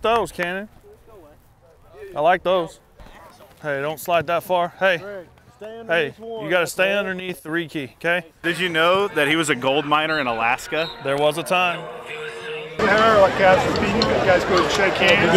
those, Cannon. I like those. Hey, don't slide that far. Hey, hey, you got to stay underneath the rekey, okay? Did you know that he was a gold miner in Alaska? There was a time. Hair like cats for feeding. You guys go shake hands.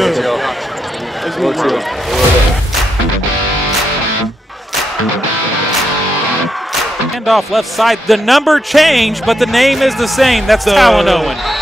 Handoff left side. The number changed, but the name is the same. That's Talon Owen.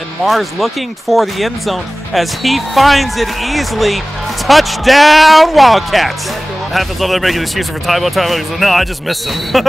And Mars looking for the end zone as he finds it easily. Touchdown, Wildcats. Happens over there making excuses for Tybo. Tybo goes, no, I just missed him. run,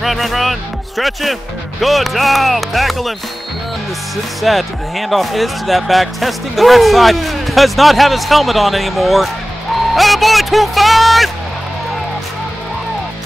run, run, run. Stretch him. Good job. Tackle him. On the set, the handoff is to that back, testing the red side. Does not have his helmet on anymore. Oh boy, 2-5.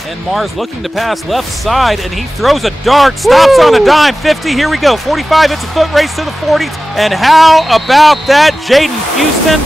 And Mars looking to pass left side, and he throws a dart, stops on a dime. 50, here we go. 45, it's a foot race to the 40. And how about that, Jaden Houston?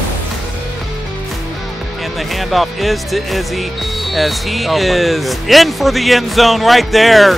And the handoff is to Izzy as he oh is in for the end zone right there.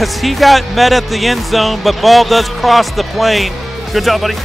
As he got met at the end zone, but ball does cross the plane. Good job, buddy.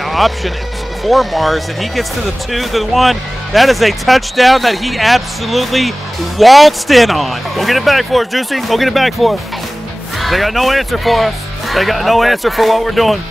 Option for Mars, and he gets to the two, to the one. That is a touchdown that he absolutely waltzed in on. Go get it back for us, Juicy. Go get it back for us. They got no answer for us. They got no answer for what we're doing.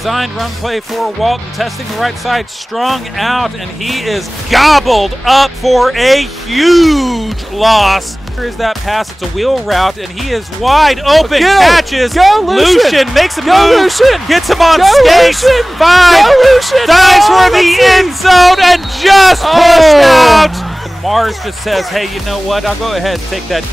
Designed run play for Walton, testing the right side, strung out, and he is gobbled up for a huge loss. Here is that pass. It's a wheel route, and he is wide open. Get. Catches. Go, Lucian. makes a Go, move. Lucian. Gets him on Go, skates. Lucian. Five. Go, Lucian. Dives Oh, for the see. end zone and just pushed Oh. out. And Mars just says, hey, you know what? I'll go ahead and take that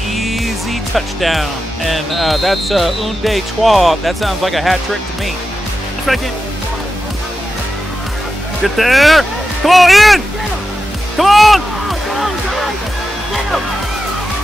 easy touchdown. And uh, that's uh, un deux trois. That sounds like a hat trick to me. Second. Get there. Come on, in. Come on.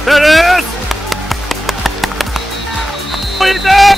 There it is. Put it down.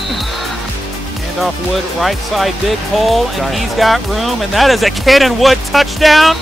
Handoff Wood, right side, big hole, and he's got room, and that is a Cannon Wood touchdown.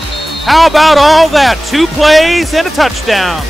How about all that? Two plays and a touchdown.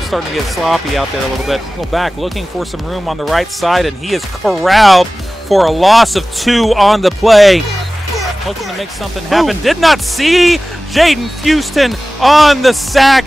Starting to get sloppy out there a little bit. Go back, looking for some room on the right side, and he is corralled for a loss of two on the play. Looking to make something happen. Did not see Jaden Houston on the sack.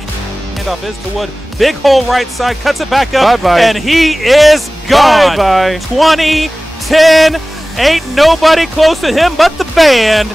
Handoff is to Wood. Big hole right side, cuts it back up, Bye-bye. and he is gone. Bye-bye. 20, 10, ain't nobody close to him but the band.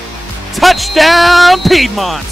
Touchdown, Piedmont.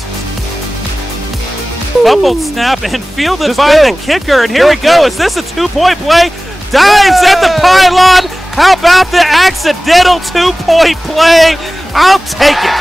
Fumbled snap and fielded Just by go. the kicker. And here Go, we go. go. Is this a two point play? Dives at the pylon. How about the accidental two point play? I'll take it.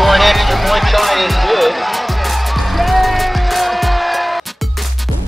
One extra point try is good.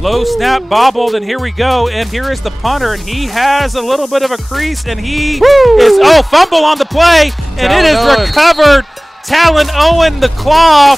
Low snap bobbled, and here we go. And here is the punter, and he has a little bit of a crease, and he is oh fumble on the play, and it Talon is Owen. recovered. Talon Owen, the claw,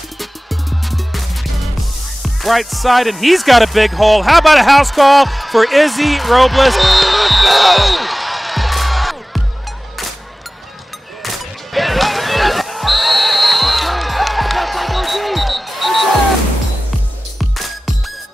right side, and he's got a big hole. How about a house call for Izzy Robles?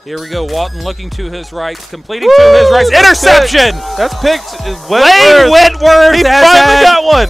Here we go. Walton looking to his right, completing to his right. That's Interception. That's picked. Lane Whitworth He has finally had- got one.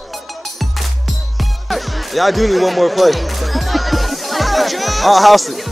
Yeah, I do need one more play. I'll house it.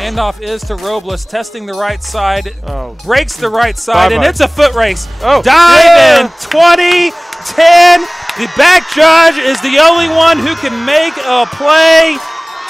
Handoff is to Robles, testing the right side. Oh. Breaks the right side, and Bye-bye. it's a foot race. Oh, Dive yeah. in 20, 10. The back judge is the only one who can make a play.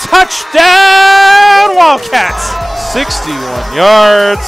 Touchdown, Wildcats. 61 yards.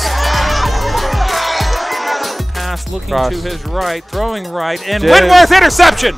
Pass looking Cross. to his right, throwing right, and James. Whitworth interception.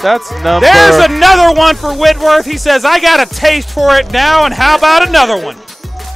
That's number. There's another one for Whitworth. He says, I got a taste for it now, and how about another one?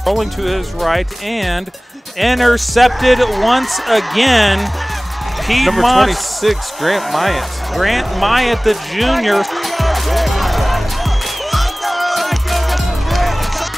Rolling to his right and intercepted once again. number 26, Grant Myatt. Grant Myatt, the junior.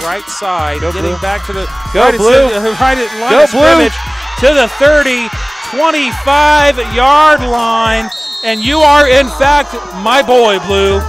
Right side, Go getting blue. back to the Go right, at- blue. uh, right at line Go of blue. scrimmage to the 30, 25 yard line. And you are, in fact, my boy, Blue.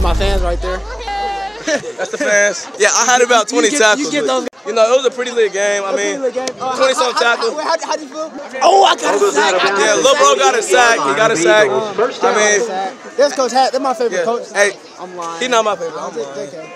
My fans right there. That's the fans. Yeah, I had about 20 you get, tackles. You get those. You know, it was a pretty lit game. I mean, uh, 20 some tackles. How, how, how do you feel? Oh, I got a sack. Yeah, Lil Bro got a sack. He got a sack. I mean, That's Coach Hat. That's my favorite yeah. coach. Hey, I'm lying. He's not my favorite. I'm lying. they can.